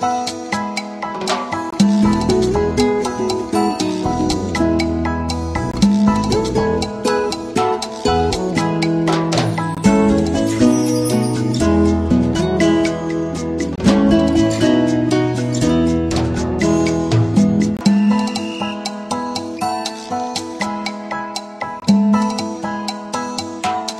Bye.